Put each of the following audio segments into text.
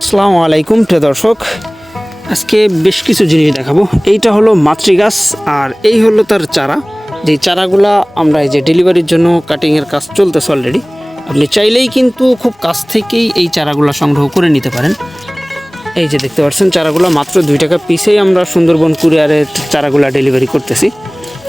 আসসালামু আলাইকুম, প্রিয় দর্শক। আজকে বেশ কিছু জিনিস দেখাবো। এইটা হলো মাতৃ গাছ আর এই হলো তার চারা। যে চারাগুলা আমরা এই যে ডেলিভারির জন্য কাটিংয়ের কাজ চলতেছে অলরেডি আপনি চাইলেই কিন্তু খুব কাছ থেকেই এই চারাগুলো সংগ্রহ করে নিতে পারেন। এই যে দেখতে পাচ্ছেন, চারাগুলো মাত্র দুই টাকা পিসেই আমরা সুন্দরবন কুরিয়ারে চারাগুলা ডেলিভারি করতেছি।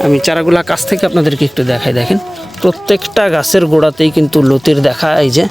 আমি চারাগুলা কাছ থেকে আপনাদেরকে একটু দেখাই, দেখেন। প্রত্যেকটা গাছের গোড়াতেই কিন্তু লতির দেখা, এই যে।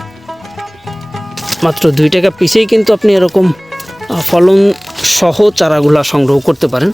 মাত্র দুই টাকা পিসেই কিন্তু আপনি এরকম ফলন সহ চারাগুলা সংগ্রহ করতে পারেন,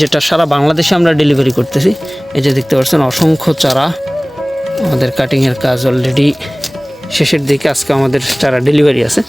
যেটা সারা বাংলাদেশে আমরা ডেলিভারি করতেছি। এই যে দেখতে পাচ্ছেন, অসংখ্য চারা, আমাদের কাটিংয়ের কাজ অলরেডি শেষের দিকে আজকে আমাদের চারা ডেলিভারি আছে।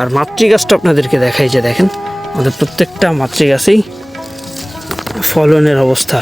আর মাতৃগাছটা আপনাদেরকে দেখাই যে দেখেন, আমাদের প্রত্যেকটা মাতৃগাছেই ফলনের অবস্থা।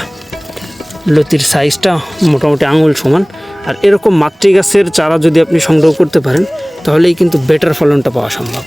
লতির সাইজটা মোটামুটি আঙুল সমান। আর এরকম মাতৃ গাছের চারা যদি আপনি সংগ্রহ করতে পারেন, তাহলেই কিন্তু বেটার ফলনটা পাওয়া সম্ভব।